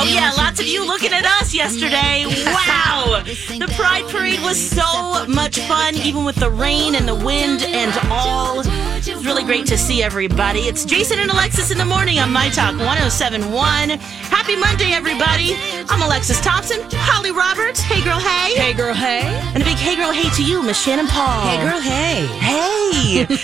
Oh yeah, lots of you looking at us yesterday. Wow, the Pride Parade was so much fun, even with the rain and the wind and all. It was really great to see everybody. It's Jason and Alexis in the morning on My Talk 1071. Happy Monday, everybody. I'm Alexis Thompson, Holly Roberts. Hey girl, hey. Hey, girl, hey. And a big hey girl, hey to you, Miss Shannan Paul. Hey, girl, hey. Hey!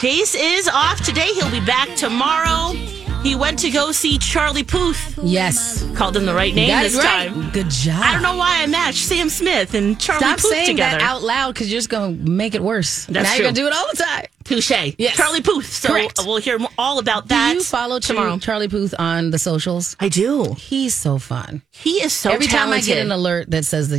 Jace is off today. He'll be back tomorrow. He went to go see Charlie Puth. Yes. Called him the right name this right. time. Good job. I don't know why I matched Sam Smith and Charlie Stop Puth saying together. that out loud because you're just going to make it worse. That's now true. you're going to do it all the time. Touche. Yes. Charlie Puth. So Correct. Uh, we'll hear all about that do you follow tomorrow. Charlie Puth on the socials? I do. He's so fun. He is so Every time I get an alert that says that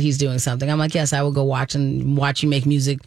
he's doing something, I'm like, yes, I will go watch and watch you make music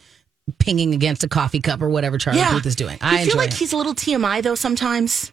pinging against a coffee cup or whatever Charlie yeah. Puth is doing. I feel like it. he's a little TMI though sometimes.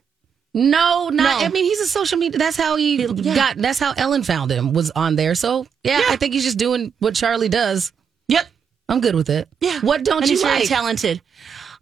No, not. No. I mean, he's a social media. That's how he Yeah. got. That's how Ellen found him. Was on there. So yeah, Yeah. I think he's just doing what Charlie does. Yep. I'm good with it. Yeah. What don't and you he's very like? talented.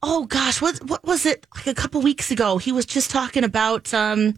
Oh gosh, what what was it like a couple weeks ago? He was just talking about um,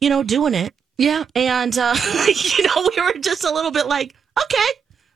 you know, doing it. yeah. And uh, you know, we were just a little bit like, okay,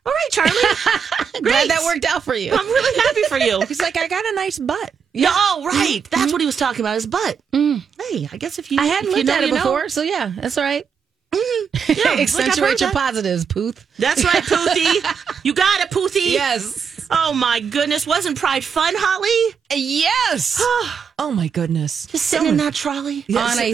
all right, Charlie. Glad that worked out for you. I'm really happy for you. He's like, I got a nice butt. Yeah. Oh, right. Mm-hmm. That's what he mm-hmm. was talking about, his butt. Mm. Hey, I guess if you I hadn't you looked know, at it you know. before, so yeah, that's all right. Mm-hmm. Yeah, look, I've Accentuate your that. positives, Pooth. That's right, Poothie. you got it, Poothie. Yes. Oh my goodness, wasn't Pride fun, Holly? Yes. oh my goodness. Just sitting in that trolley. On a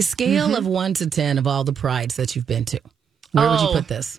scale of one to ten of all the prides that you've been to, where would you Oh. put this?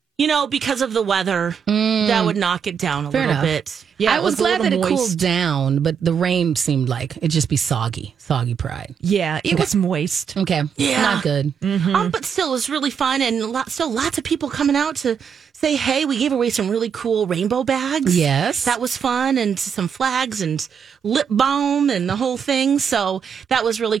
You know, because of the weather, that would knock it down a Mm. Fair little enough. bit. Yeah, I was, was glad that little it cooled down, but the rain seemed like it'd just be soggy, soggy pride. Yeah, it was moist. Okay, Yeah. not good. Um, but still, it was really fun, and lot, still lots of people coming out to say, "Hey, we gave away some really cool rainbow bags." Yes. that was fun, and some flags and lip balm and the whole thing. So that was really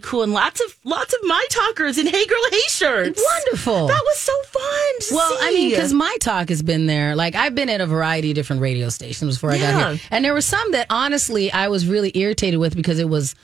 cool, and lots of lots of my talkers in Hey Girl Hey shirts. Wonderful. That was so fun. To Well, I mean, because my talk has been there. Like, I've been at a variety of different radio stations before I got Yeah. and there were some that honestly I was really irritated with because it was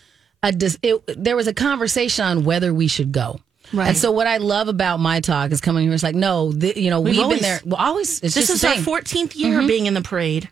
a dis- it, there was a conversation on whether we should go. Right. And so, what I love about my talk is coming here. It's like, no, th- you know, We've we've, always- been there. Well, always. It's this just is our 14th year mm-hmm. being in the parade.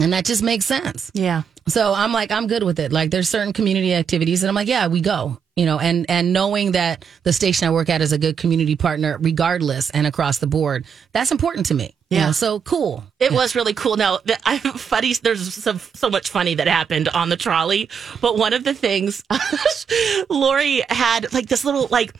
and that just makes sense. Yeah. So I'm like, I'm good with it. Like, there's certain community activities, and I'm like, yeah, we go. You know, and and knowing that the station I work at is a good community partner, regardless and across the board, that's important to me. You Yeah. know, so cool. It was really cool. Now, the, I'm funny. There's some, so much funny that happened on the trolley, but one of the things, Lori had like this little like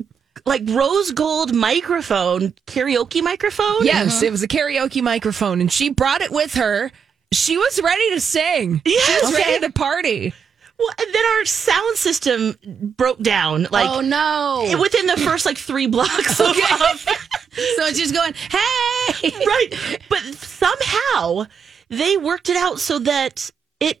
like rose gold microphone, karaoke microphone. Yes, mm-hmm. it was a karaoke microphone, and she brought it with her. She was ready to sing. She Yes. was ready to party. Well, and then our sound system broke down like oh no! within the first like three blocks. of- of, so it's just going, hey, right, but somehow they worked it out so that it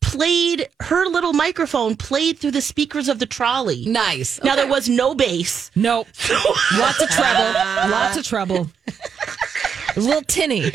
played her little microphone played through the speakers of the trolley. nice. Now there was no bass. Nope. Lots of treble. Lots of treble. It was a little tinny.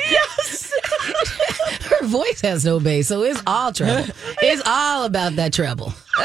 Her voice has no bass, so it's all treble. it's all about that treble.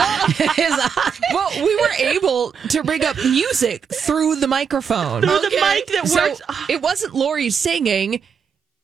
Well, we were able to rig up music through the microphone. Through the mic that worked. So worked. it wasn't Lori singing.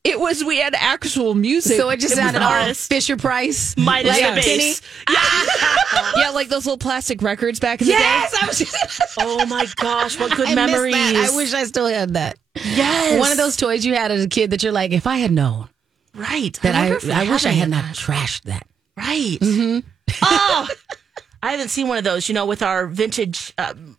It was we had actual music. So it just It sounded an all artist. Fisher Price. Minus Like the Kenny. bass. yeah, like those little plastic records back in Yes, the I was just. Oh my gosh, what good I memories. that. I wish I still had that. Yes. One of those toys you had as a kid that you're like, if I had known Right. that I, wonder I, wish I had not that. trashed that. Right. Mm-hmm. oh, I haven't seen one of those. You know, with our vintage um,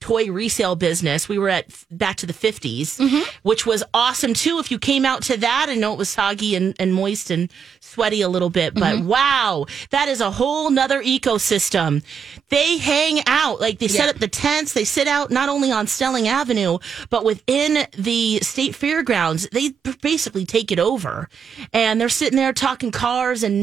toy resale business, we were at back to the 50s, which was awesome too. If you came out to that, I know it was soggy and, and moist and sweaty a little bit, but wow, that is a whole nother ecosystem. They hang out, like they set up the tents, they sit out not only on Snelling Avenue, but within the state fairgrounds. They basically take it over. And they're sitting there talking cars and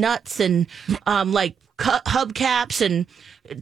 nuts and um, like hubcaps and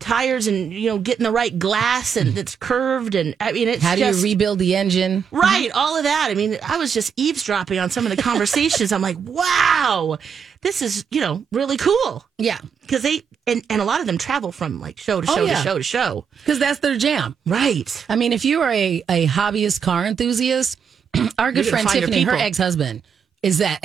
tires and you know getting the right glass and mm-hmm. it's curved and I mean it's How do just you rebuild the engine? right all of that. I mean I was just eavesdropping on some of the conversations. I'm like, wow, this is you know really cool Yeah, because they and and a lot of them travel from like show to Oh, show yeah. to show to show. because that's their jam. Right. I mean, if you are a, a hobbyist car enthusiast, our good You're friend Tiffany, her ex husband, is that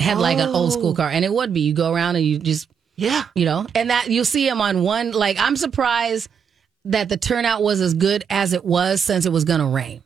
had like an old school oh. car, and it would be you go around and you just Yeah. you know, and that you'll see him on one. Like I'm surprised that the turnout was as good as it was since it was going to rain.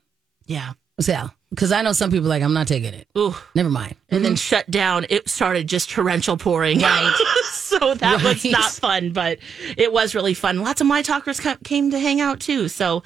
Yeah. So, because I know some people like I'm not taking it. Ooh. Never mind. and then shut down. It started just torrential pouring. Right. so that was not fun, but it was really fun. Lots of my talkers came to hang out too. So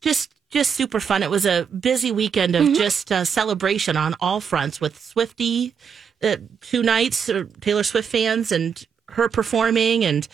just just super fun. It was a busy weekend of just uh, celebration on all fronts with Swifty, uh, two nights, uh, Taylor Swift fans, and her performing and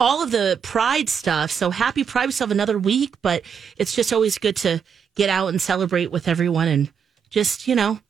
all of the Pride stuff. So happy Pride. We still have another week, but it's just always good to get out and celebrate with everyone and just you know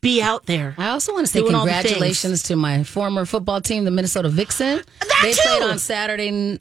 be out there. I also want to say Doing all the congratulations to my former football team, the Minnesota Vixen. That they too! played on Saturday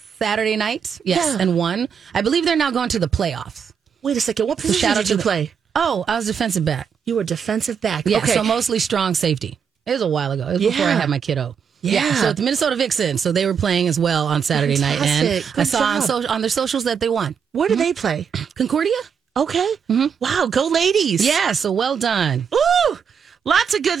Saturday nights, yes, Yeah. and won. I believe they're now going to the playoffs. Wait a second. What position out did you the- play? Oh, I was defensive back. You were defensive back. Yeah, okay. so mostly strong safety. It was a while ago. It was before I had my kiddo. Yeah. So the Minnesota Vixen. So they were playing as well on Saturday night, and Fantastic. I Good saw on, so, on their socials that they won. Where do mm-hmm. they play? Concordia. Okay. Mm-hmm. Wow. Go ladies. Yeah. So well done. Ooh, lots of good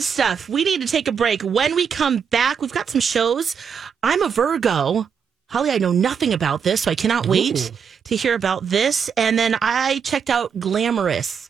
stuff. We need to take a break. When we come back, we've got some shows. I'm a Virgo. Holly, I know nothing about this, so I cannot wait to hear about this. And then I checked out Glamorous.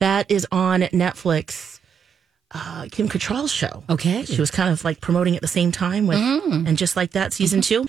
That is on Netflix. Uh, Kim Cattrall's show. Okay. She was kind of like promoting at the same time with, and just like that, season two.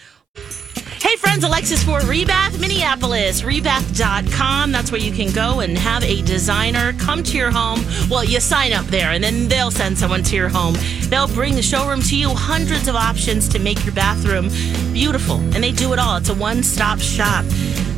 Hey friends, Alexis for Rebath Minneapolis, rebath.com. That's where you can go and have a designer come to your home. Well, you sign up there and then they'll send someone to your home. They'll bring the showroom to you, hundreds of options to make your bathroom beautiful. And they do it all. It's a one stop shop.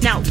Now,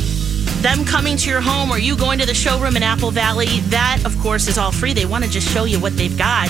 them coming to your home or you going to the showroom in Apple Valley, that of course is all free. They want to just show you what they've got.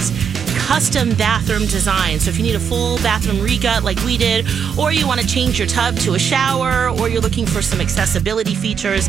Custom bathroom design. So if you need a full bathroom regut like we did, or you want to change your tub to a shower, or you're looking for some accessibility features,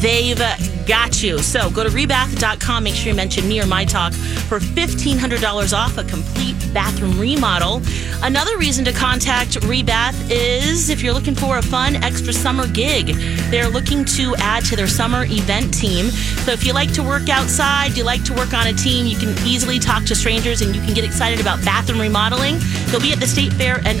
they've got you. So go to rebath.com, make sure you mention me or my talk for $1,500 off a complete bathroom remodel. Another reason to contact Rebath is if you're looking for a fun extra summer gig. They're looking to add to their summer event team. So if you like to work outside, you like to work on a team, you can easily talk to strangers and you can get excited about bathroom remodeling. They'll be at the State Fair and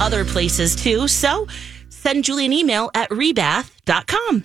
other places too. So send Julie an email at rebath.com.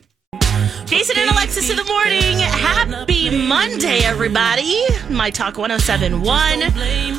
Jason and Alexis in the morning. Happy Monday, everybody. My Talk 1071.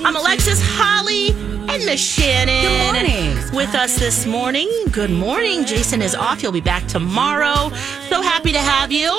I'm Alexis, Holly, and Miss Shannan. Good morning. With us this morning. Good morning. Jason is off. He'll be back tomorrow. So happy to have you.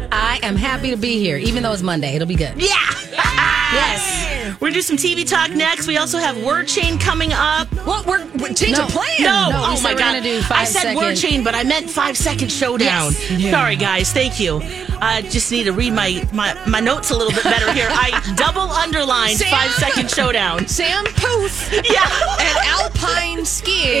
I am happy to be here, even though it's Monday. It'll be good. Yeah. Yes. We're gonna do some TV talk next. We also have Word Chain coming up. What? We're, we're change No. of plan. No, No, oh my god! I said word chain, but I meant five second showdown. Yes. Sorry, guys. Thank you. I just need to read my, my my notes a little bit better here. I double underlined Sam. five second showdown. Sam Puth Yeah. and Alpine skiing.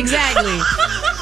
Exactly.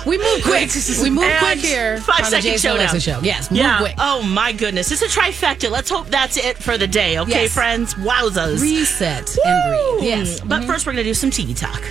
We move quick. We move And quick here. five on the second Jason showdown. Alexis show. Yes, move Yeah. quick. Oh my goodness. It's a trifecta. Let's hope that's it for the day. Okay, Yes. friends. Wowzers. Reset and breathe. Yes. But mm-hmm. first, we're gonna do some TV talk.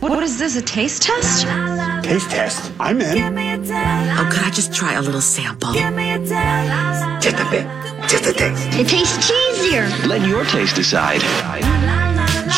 What is this, a taste test? Taste test. I'm in. Oh, could I just try a little sample? Just a bit. Just a taste. It tastes cheesier. Let your taste decide.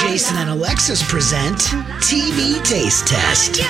Jason and Alexis present TV Taste Test.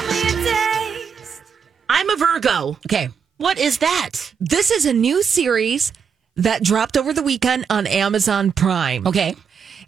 I'm a Virgo. Okay. What is that? This is a new series that dropped over the weekend on Amazon Prime. Okay.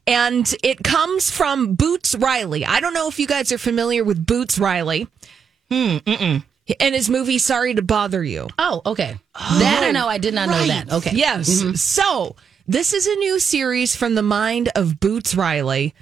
And it comes from Boots Riley. I don't know if you guys are familiar with Boots Riley. Hmm, mm-mm. And his movie Sorry to Bother You. Oh, okay. that I know. I did not know that. Okay. Yes. Mm-hmm. So this is a new series from the mind of Boots Riley.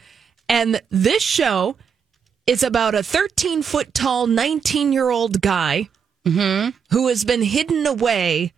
And this show is about a 13 foot tall, 19 year old guy Mm-hmm. who has been hidden away.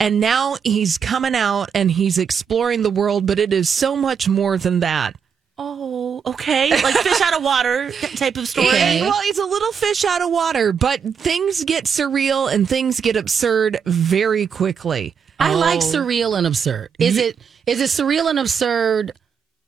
And now he's coming out and he's exploring the world, but it is so much more than that. Oh, okay. Like fish out of water type of story. Yeah, well, he's a little fish out of water, but things get surreal and things get absurd very quickly. I like oh. surreal and absurd. Is it is it surreal and absurd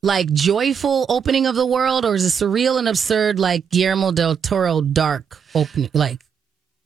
like joyful opening of the world, or is it surreal and absurd like Guillermo del Toro dark opening like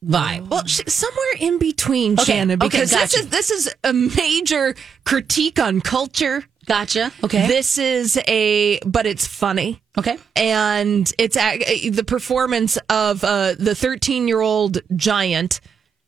vibe? Well, sh- somewhere in between, Okay, Shannan, okay, because this is this is a major critique on culture. Gotcha. Okay. This is a, but it's funny. okay. and it's a, the performance of uh, the 13 year old giant.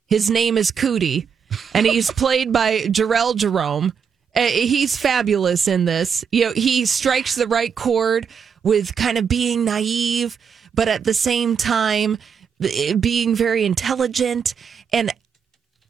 His name is Cootie, and he's played by Jharrel Jerome. Uh, he's fabulous in this. You know, he strikes the right chord with kind of being naive, but at the same time Eh, being very intelligent. And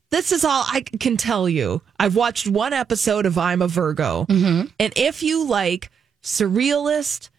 this is all I can tell you. I've watched one episode of I'm a Virgo. Mm-hmm. And if you like surrealist,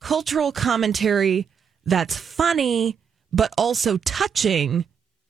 cultural commentary that's funny, but also touching,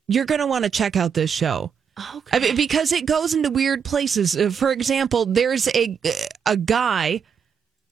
you're going to want to check out this show. Okay. I mean, because it goes into weird places. Uh, For example, there's a a guy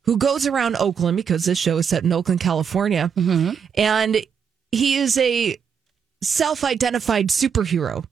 who goes around Oakland because this show is set in Oakland, California, mm-hmm. and he is a self-identified superhero,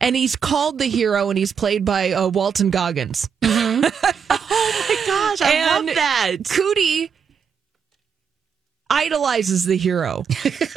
and he's called the hero, and he's played by uh, Walton Goggins. oh my gosh, I And love that. Cootie idolizes the hero,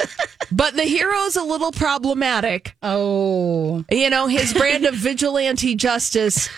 but the hero's a little problematic. Oh. You know, his brand of vigilante justice,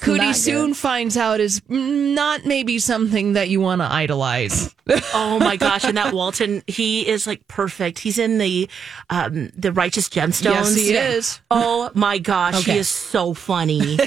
Cootie soon finds out is not maybe something that you want to idolize. Oh my gosh, and that Walton, he is like perfect. He's in the um the Righteous Gemstones. Yes, he is. Oh my gosh, Okay. he is so funny.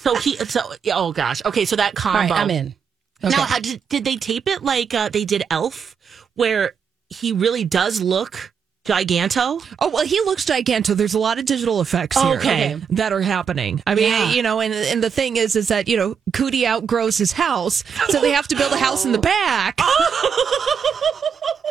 so he so oh gosh. Okay, so that All combo. right, I'm in. Now, how, did, did they tape it like uh, they did Elf, where he really does look giganto? Oh well, he looks giganto. There's a lot of digital effects here Okay. that are happening. I mean, Yeah. you know, and and the thing is, is that you know, Cootie outgrows his house, so they have to build a house in the back.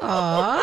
Aww.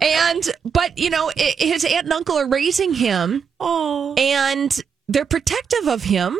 And but you know, i his aunt and uncle are raising him, Oh, and they're protective of him.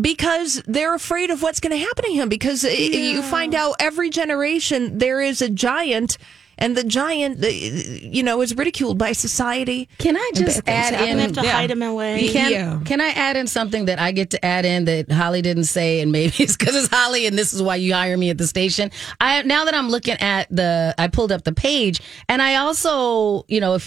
Because they're afraid of what's going to happen to him. Because uh, you find out every generation there is a giant, and the giant, you know, is ridiculed by society. Can I just add I'm in? gonna have to Yeah. hide him away. Can, Yeah. can I add in something that I get to add in that Holly didn't say, and maybe it's because it's Holly, and this is why you hire me at the station. I now that I'm looking at the, I pulled up the page, and I also, you know, if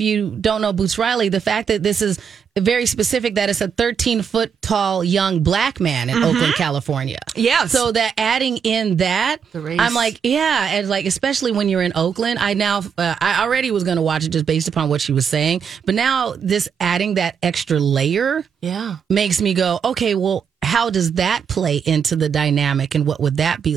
you don't know Boots Riley, the fact that this is very specific that it's a 13 foot tall young black man in Oakland, California. Yeah. So that adding in that, I'm like, yeah, and like especially when you're in Oakland, I now uh, I already was going to watch it just based upon what she was saying, but now this adding that extra layer Yeah. makes me go, okay, well, how does that play into the dynamic, and what would that be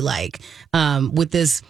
like um, with this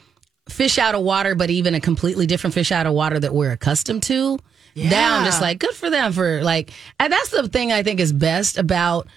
fish out of water, but even a completely different fish out of water that we're accustomed to? Now I'm just like, good for them for like, and that's the thing I think is best about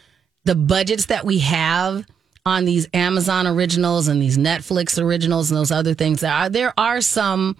the budgets that we have on these Amazon originals and these Netflix originals and those other things. There are there are some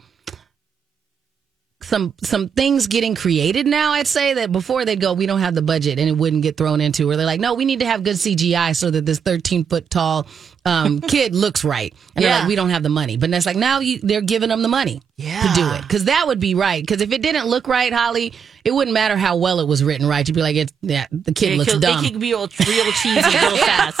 some some things getting created now. I'd say that before they'd go, we don't have the budget, and it wouldn't get thrown into. Or they're like, no, we need to have good CGI so that this 13 foot tall um, kid looks right. And they're Yeah. like, we don't have the money. But that's like now you, they're giving them the money yeah. to do it because that would be right. Because if it didn't look right, Holly, it wouldn't matter how well it was written. Right? You'd be like, it's yeah, the kid It looks could, dumb. it could be real, real cheesy real fast.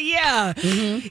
yeah.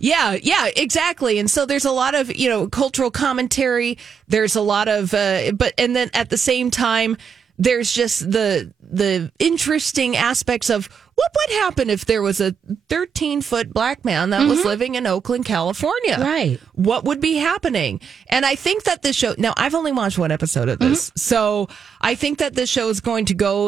Yeah, yeah, exactly. And so there's a lot of, you know, cultural commentary. There's a lot of uh but and then at the same time there's just the the interesting aspects of what would happen if there was a 13 foot black man that was mm-hmm. living in Oakland, California? Right. What would be happening? And I think that this show, now I've only watched one episode of this. Mm-hmm. So I think that this show is going to go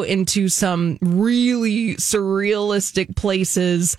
into some really surrealistic places.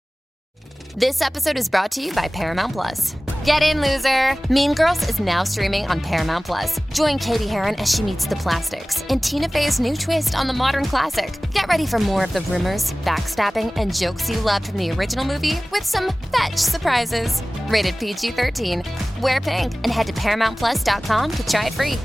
This episode is brought to you by Paramount Plus. Get in, loser! Mean Girls is now streaming on Paramount Plus. Join Cady Heron as she meets the plastics in Tina Fey's new twist on the modern classic. Get ready for more of the rumors, backstabbing, and jokes you loved from the original movie with some fetch surprises. Rated PG 13. Wear pink and head to ParamountPlus.com to try it free.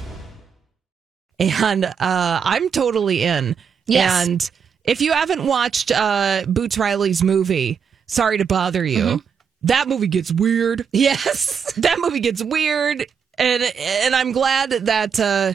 And uh, I'm totally in. Yes. And if you haven't watched uh, Boots Riley's movie, sorry to bother you. That movie gets weird. Yes. That movie gets weird, and and I'm glad that uh,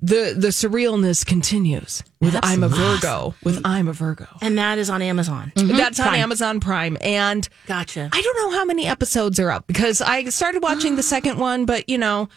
the the surrealness continues with That's I'm a. Virgo. With I'm a Virgo. And that is on Amazon. That's on Amazon Prime, and Gotcha. I don't know how many episodes are up because I started watching the second one, but you know,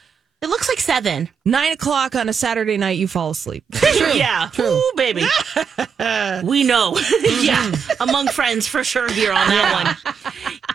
It looks like seven. nine o'clock on a Saturday night, you fall asleep. Yeah. Ooh, baby. we know. yeah. Among friends for sure here on that one.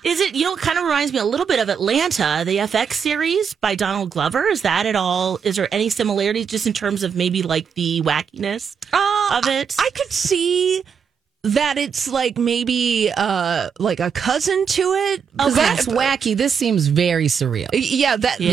Is it, you know, it kind of reminds me a little bit of Atlanta, the FX series by Donald Glover. Is that at all? Is there any similarities just in terms of maybe like the wackiness uh, of it? I could see that it's like maybe uh like a cousin to it. Because that's wacky. This seems very surreal. Yeah, that Yeah.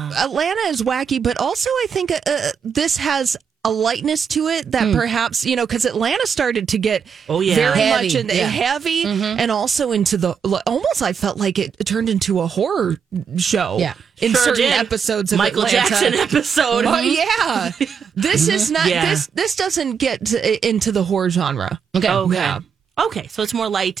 yeah. Atlanta is wacky, but also I think uh, uh, this has a lightness to it that perhaps you know because Atlanta started to get Oh, yeah. very Heavy, much into yeah. heavy and also into the like, almost I felt like it turned into a horror show. Yeah. in Sure certain did. episodes of Michael Atlanta. Jackson episode. Oh yeah, this is not Yeah. this. This doesn't get to, into the horror genre. Okay. Okay. Yeah. Okay. So it's more light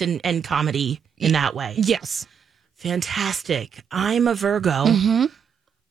and, and comedy in that way. Yes. Fantastic. I'm a Virgo mm-hmm.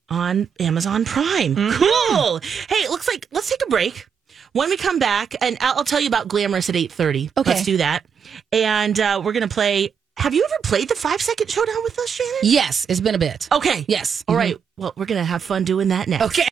on Amazon Prime. Mm-hmm. Cool. Hey, it looks like let's take a break. When we come back, and I'll, I'll tell you about Glamorous at 8.30. Okay. Let's do that. And uh, we're going to play. Have you ever played the five second showdown with us, Shannan? Yes, it's been a bit. Okay. Yes. All mm-hmm. right. Well, we're going to have fun doing that next. Okay.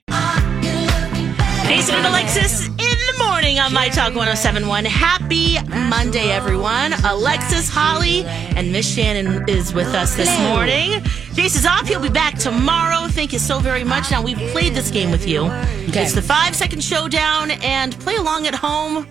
Jason and Alexis in the morning on My Talk 1071. Happy Monday, everyone. Alexis, Holly, and Miss Shannan is with us this morning. Jason's off. He'll be back tomorrow. Thank you so very much. Now, we've played this game with you. Okay. It's the five second showdown, and play along at home.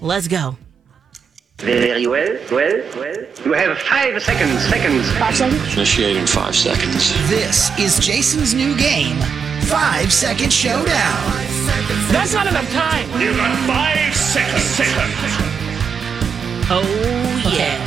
Let's go. Very well, well, well. You have five seconds, seconds. Initiating five seconds. This is Jason's new game, Five Second Showdown. That's not enough time. You got five seconds. Oh yeah.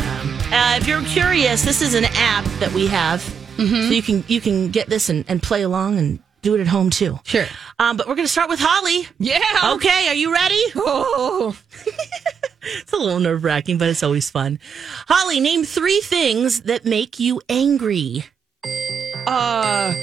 Uh, if you're curious, this is an app that we have, so you can you can get this and, and play along and do it at home too. Sure. Um, but we're going to start with Holly. Yeah. Okay, are you ready? Oh. It's a little nerve wracking, but it's always fun. Holly, name three things that make you angry. Uh.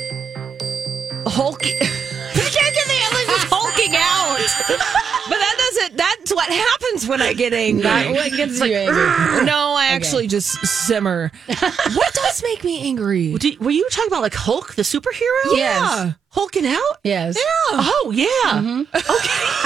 Hulking. But that doesn't. That's what happens when I get angry. Not what gets you angry. No, I actually just simmer. what does make me angry? Did, were you talking about like Hulk, the superhero? Yeah. Hulking out? Yes. Yeah. Oh, yeah. Mm-hmm.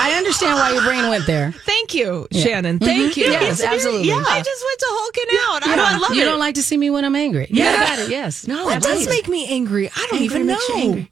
I understand why your brain went there. Thank you, Shannan. Thank you. Yes, absolutely. Yeah. I just went to hulking out. You know, I love you it. You don't like to see me when I'm angry. Yeah, I got it. Yes. No, What I does make me angry? I don't Angry even know.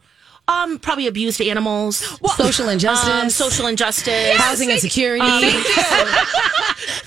Angry. Um, probably abused animals, Social injustice, um, social injustice, housing insecurity.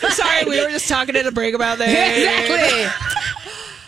Sorry, we were just talking at a break about that. exactly.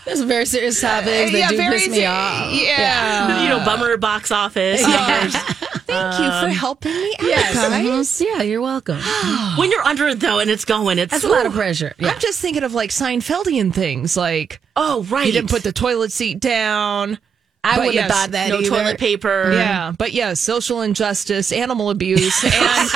That's a very serious topics. They Yeah, do very piss me off. yeah. you know, bummer box office. numbers. Thank you for helping me out, Yes. guys. mhm. Yeah, you're welcome. when you're under it though and it's going, it's That's a lot of pressure. Yeah. I'm just thinking of like Seinfeldian things, like Oh, right. you didn't put the toilet seat down. I But wouldn't have yes, thought that no either. toilet paper. Yeah, but yes, social injustice, animal abuse, and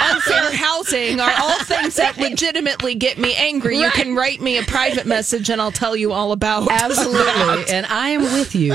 unfair housing are all things that legitimately get me angry. You can write me a private message and I'll tell you all about. Absolutely. and I am with you,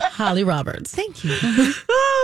Holly Roberts. Thank you.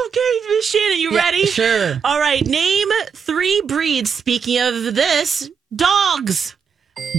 Okay, Miss Shannan, you Yeah, ready? sure. All right, name three breeds. Speaking of this, dogs.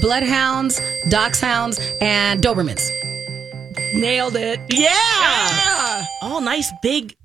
Bloodhounds, Dachshunds, and Dobermans. Nailed it. Yeah. All nice, big,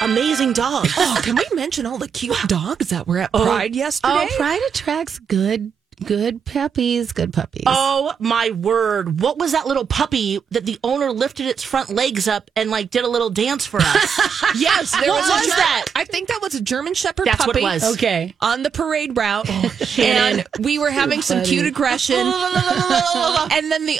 amazing dogs. Oh, can we mention all the cute dogs that were at oh. Pride yesterday? Oh, Pride attracts good, good puppies. Good puppies. Oh my word. What was that little puppy that the owner lifted its front legs up and like did a little dance for us? Yes, there What was, was a Ger- that? I think that was a German Shepherd That's what puppy. it was. Okay. On the parade route, oh, Shannan. and we were having some cute aggression, and then the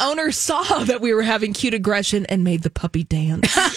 owner saw that we were having cute aggression and made the puppy dance.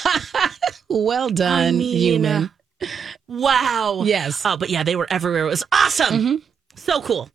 Well done, I mean, human. Wow. Yes. Oh, but yeah, they were everywhere. It was awesome. Mm-hmm. So cool.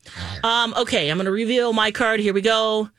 Um, okay, I'm going to reveal my card. Here we go.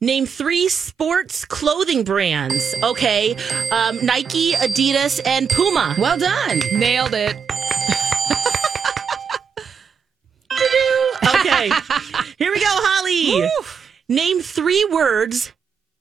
Name three sports clothing brands. Okay. Um, Nike, Adidas, and Puma. Well done. Nailed it. Okay. Here we go, Holly. Name three words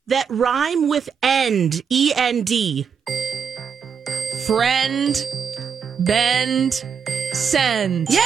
that rhyme with end. E N D. Friend, bend, send. Yay!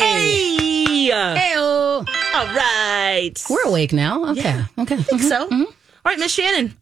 Hey! Heyo. All right. We're awake now. Okay. Okay. I think so. All right, Miss Shannan.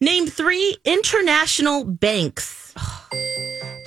Name three international banks.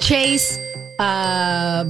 Chase, uh,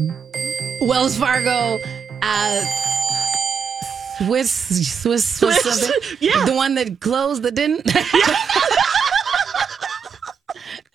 Wells Fargo, uh, Swiss, Swiss, Swiss, Swiss, yeah. The one that closed that didn't.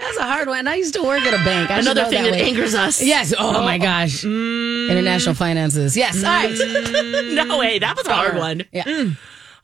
That's a hard one. I used to work at a bank. I Another thing that, that angers us. Yes. Oh, my gosh. Mm. International finances. Yes. All right. Mm. no way. That was a hard one. Yeah. Mm.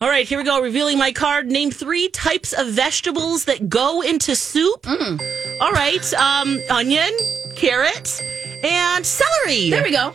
All right, here we go. Revealing my card. Name three types of vegetables that go into soup. All right. Um, onion, carrot, and celery. There we go.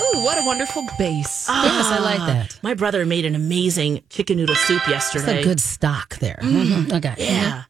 Ooh, what a wonderful base. Yes, I like ah. that. My brother made an amazing chicken noodle soup yesterday. a good stock there. Mhm. Okay. Yeah.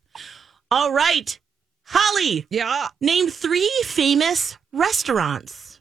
All right. Holly, Yeah. name three famous restaurants.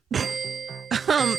Um,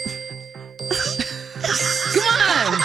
Come on.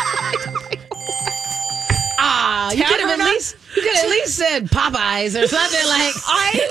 Ah, you could have at least you could at least said Popeyes or something like. I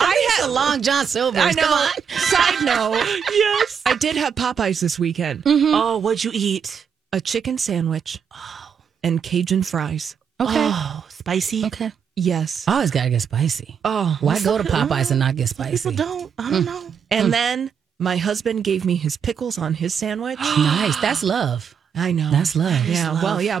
I had a long John Silver's. I know. Come on. Side note, Yes. I did have Popeyes this weekend. Oh, what'd you eat? A chicken sandwich Oh. and Cajun fries. Okay. Oh, spicy. Okay. Yes. Always gotta get spicy. Oh, Why go to Popeyes and not mm-hmm. get spicy? People don't. I don't mm. know. Mm. and then my husband gave me his pickles on his sandwich. Nice. That's love. I know. That's love. Yeah, well, yeah,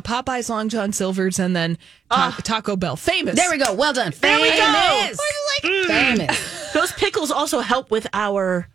Popeyes, Long John Silver's, and then Ta- ah. Taco Bell. Famous. There we go. Well done. There we go. Famous. Mm. Famous. Those pickles also help with our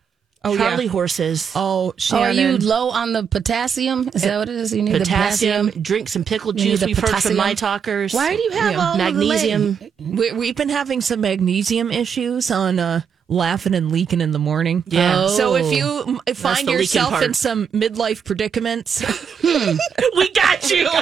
Oh, yeah. Horses. Oh, Oh, are you low on the potassium? Is that what it is? You need potassium, the potassium. drink some pickle juice. the We've heard from potassium. my talkers. Why do you have Yeah. all of the magnesium? we, we've been having some magnesium issues on uh, laughing and leaking in the morning. Yeah. So if Oh. you m- find yourself in some midlife predicaments, we got you.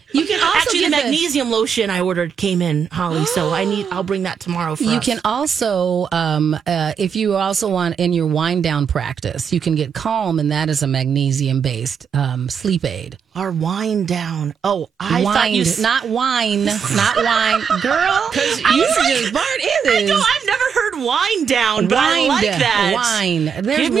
You can also Actually, the get magnesium lotion I ordered came in, Holly. So I need. I'll bring that tomorrow. For You us. can also, um, uh, if you also want in your wind down practice, you can get Calm, and that is a magnesium based um, sleep aid. our wind down. Oh, I Wind, thought you. s- not wine, not wine, girl. Because you like- just Bart I is. know. I've never heard wind down, but I like that. Wine. There's Give me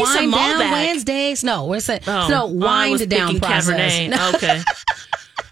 wine some down Wednesdays. No, we're saying Oh, no I was wind down process. Cabernet. No. Okay.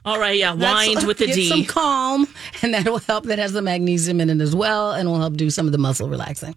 All right. Yeah. Wind with the get D. some calm, and that will help. That has the magnesium in it as well, and will help do some of the muscle relaxing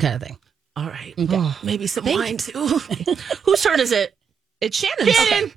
kind of thing. All right. Oh, maybe some wine too. Whose turn is it? it's Shannan. Shannan.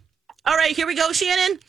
All right, here we go, Shannan.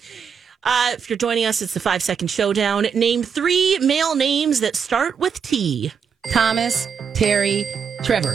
Uh, if you're joining us, it's the five second showdown. Name three male names that start with T. Thomas, Terry, Trevor.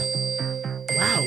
Wow.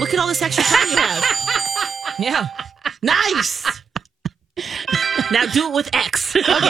Look at all this extra time you have. Yeah. Nice. Now do it with X. Okay.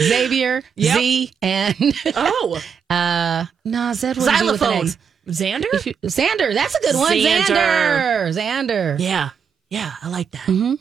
Xavier, Z, and oh, uh, no, Z would be with an Xylophone. Xander? You- Xander, that's a good one. Xander. Xander. Yeah, yeah, I like that. Mm-hmm.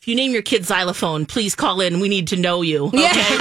If you name your kid xylophone, please call in. We need to know you. Okay.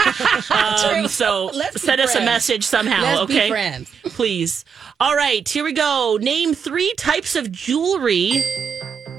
um, so Let's send us a message somehow. Let's be okay. friends. Please. All right, here we go. Name three types of jewelry: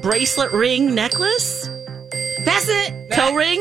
bracelet, ring, necklace, That's it. toe ring,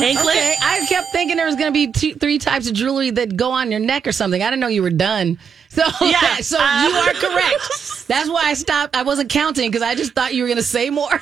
anklet. Okay, I kept thinking there was going to be two, three types of jewelry that go on your neck or something. I didn't know you were done. So, Yeah, so uh, you are correct. That's why I stopped. I wasn't counting because I just thought you were going to say more. yeah,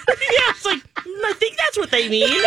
it's like mm, I think that's what they mean.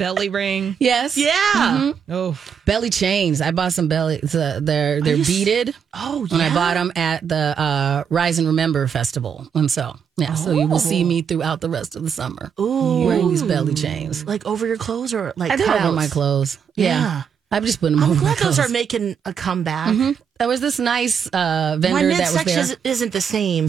Belly ring. yes. Yeah. Mhm. Oh, Belly chains. I bought some belly. Uh, they're they're you s- beaded. Oh, And I bought them at the uh, Rise and Remember festival. And so, yeah, so you will see me throughout the rest of the summer Ooh. wearing these belly chains. Like over your clothes or like I did over my clothes. Yeah. Yeah. I'm just putting them I'm over my glad those clothes. are making a comeback. There was this nice uh, vendor My that was there. is- isn't the same,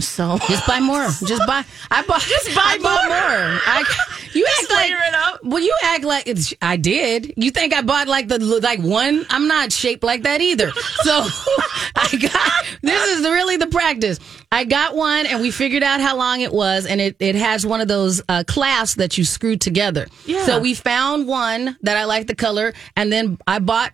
so Just buy more. Just buy. I bought. Just buy I bought more. more. I, you act like. layer it up. Well, you act like it's. I did. You think I bought like the like one? I'm not shaped like that either. So I got. This is really the practice. I got one, and we figured out how long it was, and it it has one of those uh, clasps that you screw together. Yeah. So we found one that I like the color, and then I bought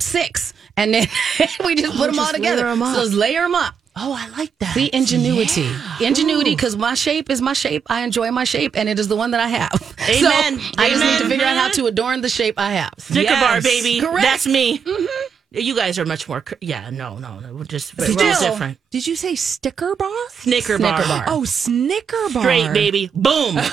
six, and then we just put them all just together. layer 'em up. So just layer them up. Oh, I like that. See, ingenuity. Ingenuity, because my shape is my shape. I enjoy my shape, and it is the one that I have. Amen. So I just need to figure out how to adorn the shape I have. Snicker bar, baby. Correct. That's me. Mm-hmm. You guys are much more. Yeah, no, no, no. We're just we're different. did you say sticker bar? Snicker, Snicker bar. bar. Oh, Snicker bar. Great, baby. Boom.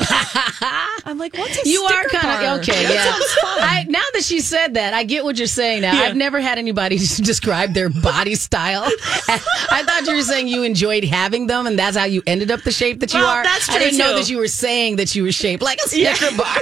I'm like, what's a You are sticker kind of okay. That yeah. sounds fun. I, now that she said that, I get what you're saying. Now Yeah. I've never had anybody describe their body style. I thought you were saying you enjoyed having them, and that's how you ended up the shape that you Well, are. that's true. I didn't know that you were saying that you were shaped like a Snicker bar.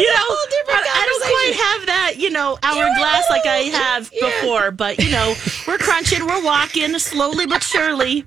You know, whole different I, I don't quite have that, you know, hourglass like I have before, but you know, we're crunching, we're walking slowly but surely.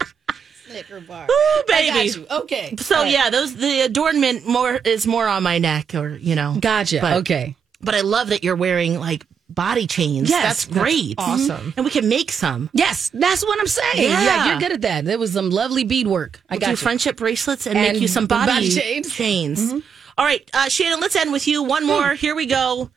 Snicker bar. Ooh, I baby. got you. Okay. So All right. yeah, those the adornment more is more on my neck, or you know. Gotcha. But- okay. But I love that you're wearing like body chains. Yes, that's that's great. awesome. And we can make some. Yes, that's what I'm saying. Yeah. Yeah, you're good at that. There was some lovely beadwork. I We'll got do you. friendship bracelets and, And make you some the body, body chains. Mm-hmm. All right, uh, Shannan, let's end with you. One more. Here we go.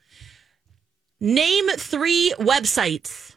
Name three websites.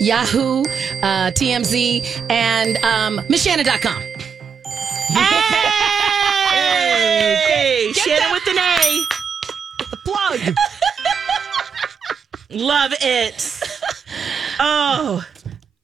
Yahoo, uh, TMZ, and um, MissShannan.com. Hey, Shannan with an A. the plug. Love it. Oh,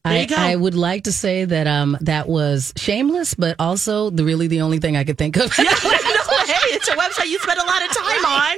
There I, you go. I would like to say that um, that was shameless, but also the really the only thing I could think of. it's a website you spend a lot of time on.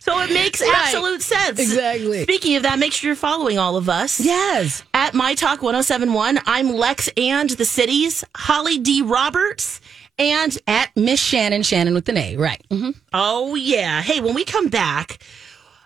So it makes Right. absolute sense. Exactly. Speaking of that, make sure you're following all of us. yes. At My Talk 1071, I'm Lex and the Cities, Holly D. Roberts, and At Miss Shannan, Shannan with an A, right. hmm oh yeah. Hey, when we come back,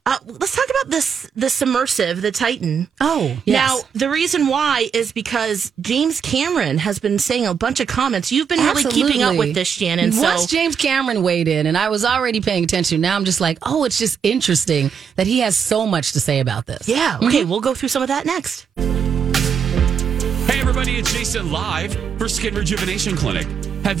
uh, let's talk about this the submersive, the Titan. Oh, yes. Now, the reason why is because James Cameron has been saying a bunch of comments. You've been really keeping up with this, Shannan. Once So James Cameron weighed in, and I was already paying attention, now I'm just like, oh, it's just interesting that he has so much to say about this. yeah, okay, we'll go through some of that next. Hey, everybody, it's Jason live for Skin Rejuvenation Clinic. Have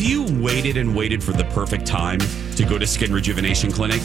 you waited and waited for the perfect time to go to Skin Rejuvenation Clinic?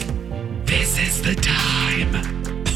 This is the time.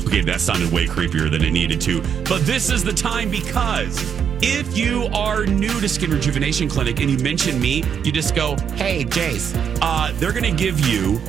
Okay, that sounded way creepier than it needed to, but this is the time because if you are new to Skin Rejuvenation Clinic and you mention me, you just go, hey, Jace, uh, they're going to give you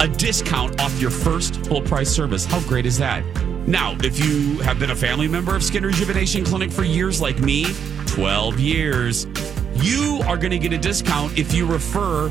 a discount off your first full price service. How great is that? Now, if you have been a family member of Skin Rejuvenation Clinic for years like me, 12 years, you are going to get a discount if you refer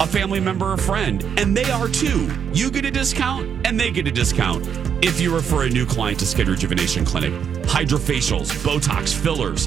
a family member or friend, and they are too. You get a discount, and they get a discount if you refer a new client to Skin Rejuvenation Clinic. Hydrofacials, Botox, fillers.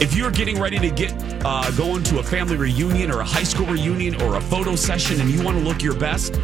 If you're getting ready to get uh, going to a family reunion or a high school reunion or a photo session, and you want to look your best,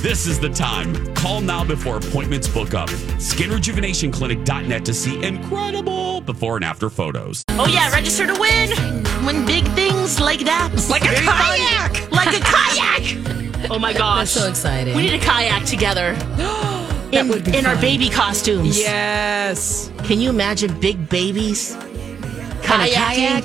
this is the time. Call now before appointments book up. SkinRejuvenationClinic.net to see incredible before and after photos. Oh yeah, register to win. Win big things like that. Like a Very kayak. Like a kayak. Oh my gosh. That's so exciting. We need a kayak together. in in our baby costumes. Yes. Can you imagine big babies On a kayaking? kayak?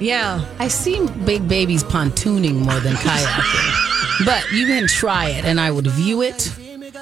Yeah. I see big babies pontooning more than kayaking. but you can try it, and I would view it.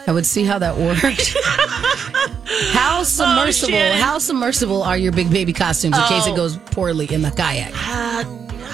I would see how that worked. how submersible? Shannan. how submersible are your big baby costumes in case Oh. it goes poorly in the kayak? Uh,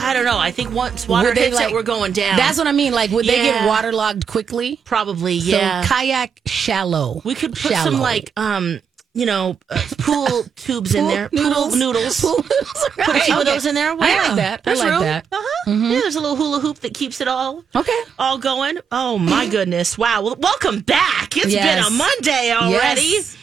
I don't know. I think once water Would hits like- it, we're going down. That's what I mean. Like, would they get waterlogged quickly? Probably, yeah. So kayak shallow. we could put Shallow. some like um, you know, uh, pool tubes in there. noodles. Pool noodles. Pool noodles, Put a right. few of those in there. I like that. I like room. that. Uh-huh. Mhm. Yeah, there's a little hula hoop that keeps it all Okay. all going. Oh my goodness! Wow. Well, welcome back. It's Yes. been a Monday already. Yes.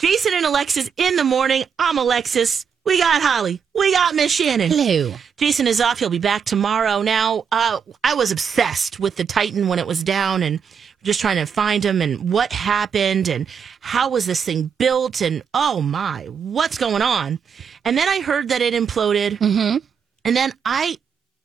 Jason and Alexis in the morning. I'm Alexis. We got Holly. We got Miss Shannan. Hello. Jason is off. He'll be back tomorrow. Now, uh, I was obsessed with the Titan when it was down and just trying to find him and what happened and how was this thing built and oh my, what's going on? And then I heard that it imploded. Mm-hmm. And then I,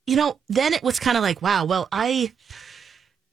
you know, then it was kind of like, wow, well, I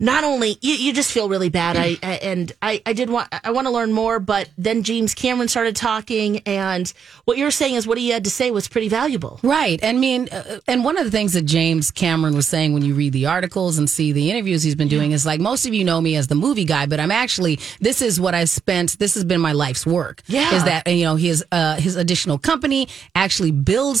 not only you, you just feel really bad. I, I and I, I did want I want to learn more, but then James Cameron started talking, and what you're saying is what he had to say was pretty valuable. Right. I mean, uh, and one of the things that James Cameron was saying when you read the articles and see the interviews he's been doing is like, most of you know me as the movie guy, but I'm actually, this is what I spent, this has been my life's work. Yeah. Is that, you know, his, uh, his additional company actually builds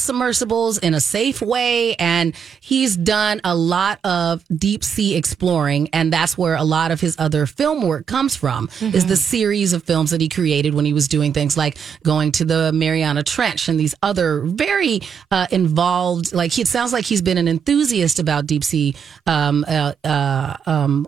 submersibles in a safe way. And he's done a lot of deep sea exploring. And that's where a lot of his other film work comes from is the series of films that he created when he was doing things like going to the Mariana Trench and these other very uh, involved, like it sounds like he's been an enthusiast about deep sea um, uh, uh, um,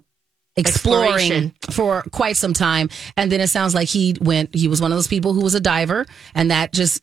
exploring Exploration. for quite some time. And then it sounds like he went, he was one of those people who was a diver and that just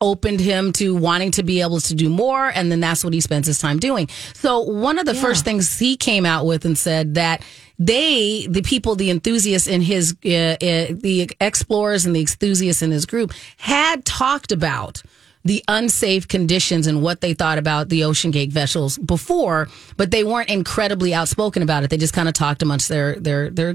opened him to wanting to be able to do more and then that's what he spends his time doing. So one of the first things he came out with and said that they the people the enthusiasts in his uh, uh, the explorers and the enthusiasts in his group had talked about the unsafe conditions and what they thought about the OceanGate vessels before, but they weren't incredibly outspoken about it. They just kind of talked amongst their their their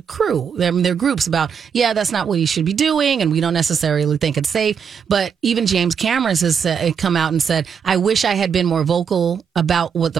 crew, their, their groups about, yeah, that's not what you should be doing, and we don't necessarily think it's safe. But even James Cameron has come out and said, I wish I had been more vocal about what the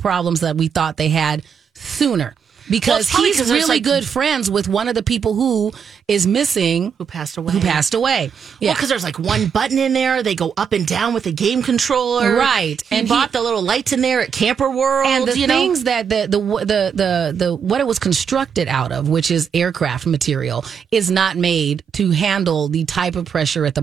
Problems that we thought they had sooner. Because probably he's really like- good friends with one of the people who is missing, who passed away. Who passed away? Well, because there's like one button in there. They go up and down with the game controller. Right. He And bought he- the little lights in there at Camper World. and the things know? that the, the the the the what it was constructed out of, which is aircraft material, is not made to handle the type of pressure at the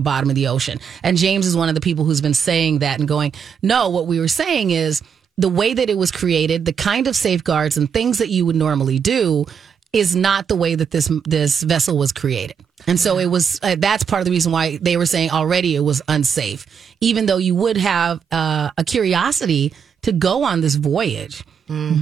bottom of the ocean. And James is one of the people who's been saying that and going, no, what we were saying is the way that it was created, the kind of safeguards and things that you would normally do is not the way that this this vessel was created. And so it was uh, that's part of the reason why they were saying already it was unsafe. Even though you would have uh, a curiosity to go on this voyage.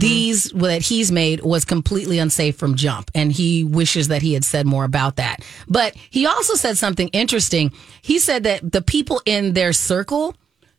These that he's made was completely unsafe from jump, and he wishes that he had said more about that. But he also said something interesting. He said that the people in their circle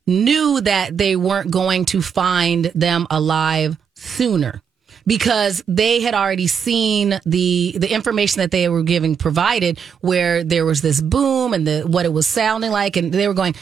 knew that they weren't going to find them alive sooner because they had already seen the the information that they were giving provided where there was this boom and the what it was sounding like and they were going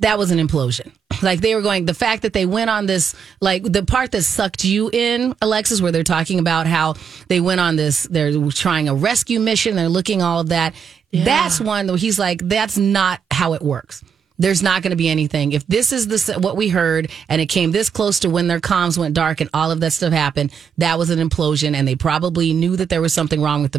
that was an implosion. Like they were going, the fact that they went on this, like the part that sucked you in, Alexis, where they're talking about how they went on this, they're trying a rescue mission, they're looking all of that. That's one where he's like, that's not how it works. There's not going to be anything. If this is the what we heard, and it came this close to when their comms went dark and all of that stuff happened, that was an implosion, and they probably knew that there was something wrong with the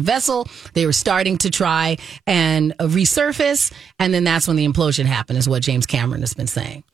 vessel. They were starting to try and resurface, and then that's when the implosion happened. Is what James Cameron has been saying.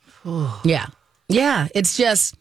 Yeah, yeah. It's just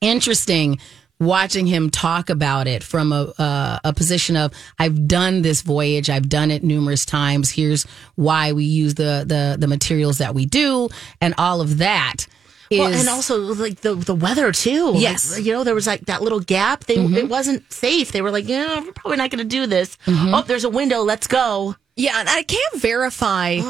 interesting watching him talk about it from a uh, a position of I've done this voyage, I've done it numerous times. Here's why we use the the the materials that we do, and all of that. Is, Well, and also like the the weather too. Like, Yes. you know there was like that little gap. They Mhm. it wasn't safe. They were like, yeah, we're probably not going to do this. Mhm. Oh, there's a window. Let's go. Yeah, and I can't verify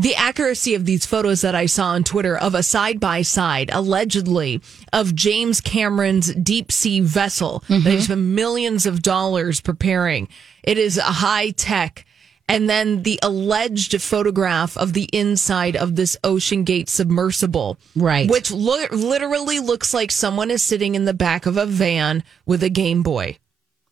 the accuracy of these photos that I saw on Twitter of a side by side, allegedly, of James Cameron's deep sea vessel that Mm-hmm. he's spent millions of dollars preparing. It is a high tech. And then the alleged photograph of the inside of this OceanGate submersible. Right. Which lo- literally looks like someone is sitting in the back of a van with a Game Boy.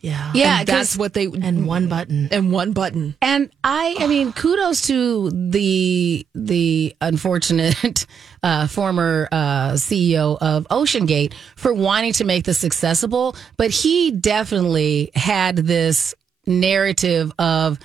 Yeah. Yeah, And that's what they. And one button. And one button. And I, I mean, kudos to the the unfortunate uh, former uh, CEO of OceanGate for wanting to make this accessible, but he definitely had this narrative of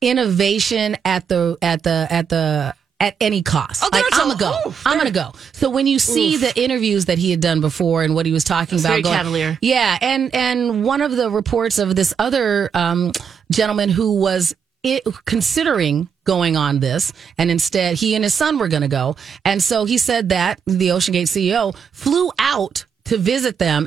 innovation at the at the at the at any cost. Oh, like I'm gonna go. I'm gonna go. So when you see Oof. the interviews that he had done before and what he was talking about, very going, cavalier. yeah, and and one of the reports of this other um, gentleman who was i considering going on this, and instead he and his son were to go, and so he said that the OceanGate CEO flew out to visit them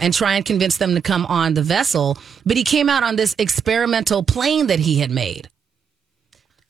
and try and convince them to come on the vessel, but he came out on this experimental plane that he had made.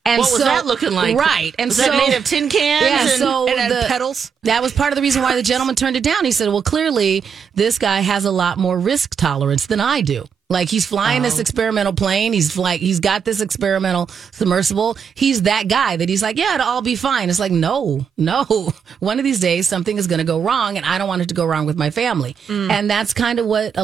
And what was that looking like? Right, and was so that made of tin cans? yeah, and, so and the- pedals? That was part of the reason why the gentleman turned it down. He said, "Well, clearly this guy has a lot more risk tolerance than I do. Like he's flying this oh. experimental plane. He's like he's got this experimental submersible. He's that guy that he's like, yeah, it'll all be fine. It's like, no, no. One of these days something is going to go wrong, and I don't want it to go wrong with my family. Mm. And that's kind of what a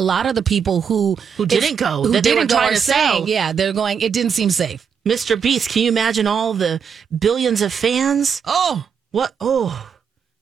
lot of the people who Who didn't go, who that they were didn't go trying are saying, sell. yeah, they're going. It didn't seem safe. Mr. Beast, can you imagine all the billions of fans? Oh, what? Oh,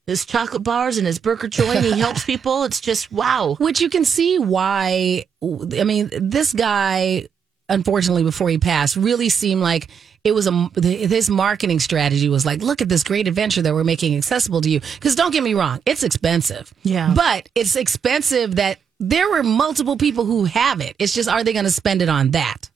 his chocolate bars and his burger joint. He helps people. It's just wow. Which you can see why. I mean, this guy, unfortunately, before he passed, really seemed like it was a his marketing strategy was like, look at this great adventure that we're making accessible to you. Because don't get me wrong, it's expensive. Yeah. but it's expensive that there were multiple people who have it. It's just, are they going to spend it on that?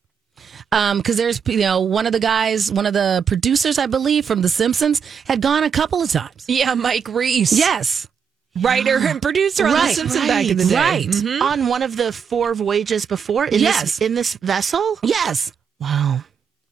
Because there's you know one of the guys, one of the producers, I believe, from The Simpsons, had gone a couple of times. Yeah, Mike Reiss. Yes, Writer and producer on The Right, Simpsons back in the day. right. Mhm. On one of the four voyages before, in Yes. this in this vessel. yes. Wow.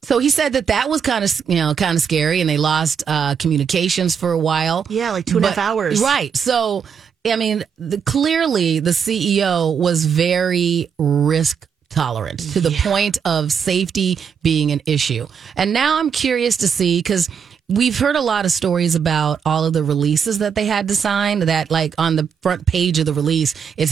So he said that that was kind of you know kind of scary, and they lost uh, communications for a while. Yeah, like two and a half But- hours. Right. So I mean, the, clearly the CEO was very risk tolerant to the point of safety being an issue. And now I'm curious to see because we've heard a lot of stories about all of the releases that they had to sign. That like on the front page of the release, it's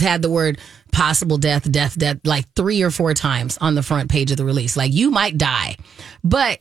had the word possible death, death, death, like three or four times on the front page of the release. Like you might die, but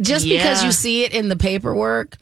just because you see it in the paperwork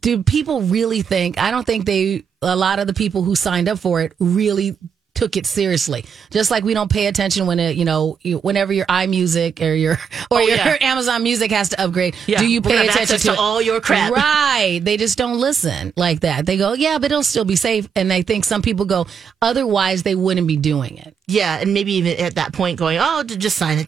do people really think i don't think they a lot of the people who signed up for it really took it seriously just like we don't pay attention when it you know you- whenever your imusic or your or Oh, your yeah. amazon music has to upgrade Yeah, do you pay attention to, to all your crap. right they just don't listen like that they go yeah but it'll still be safe and they think some people go otherwise they wouldn't be doing it Yeah, and maybe even at that point going, oh, just sign it,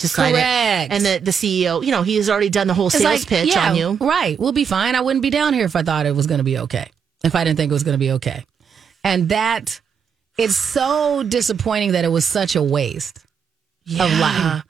just sign Correct. it. And the, the CEO, you know, he has already done the whole sales like, pitch yeah, on you. Right. We'll be fine. I wouldn't be down here if I thought it was going to be okay. If I didn't think it was going to be okay. And that it's so disappointing that it was such a waste of life.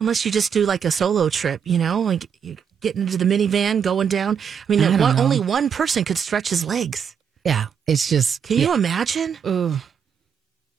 Unless you just do like a solo trip, you know, like you get into the minivan going down. I mean, I one, only one person could stretch his legs. Yeah. It's just. Can you imagine? Ooh.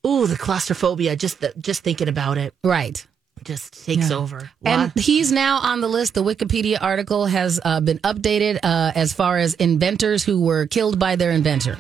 Ooh, the claustrophobia, just the, just thinking about it Right. just takes Yeah. over. And he's now on the list. The Wikipedia article has uh, been updated uh, as far as inventors who were killed by their inventor.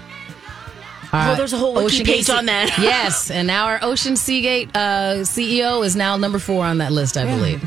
Oh, there's a whole Ocean page on that. yes, and now our Ocean Seagate uh, CEO is now number four on that list, I believe.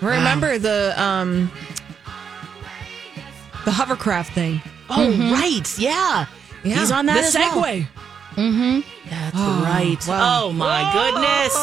Remember the um the hovercraft thing. oh, right. Yeah. Yeah. He's on that the as well. Segway. Mm-hmm. That's Oh, right. wow. Oh my goodness.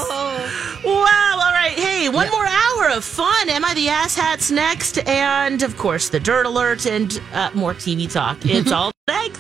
Wow. All right. Hey, one more hour of fun. Am I the asshats next? And of course, the dirt alert and uh, more TV talk. It's all next.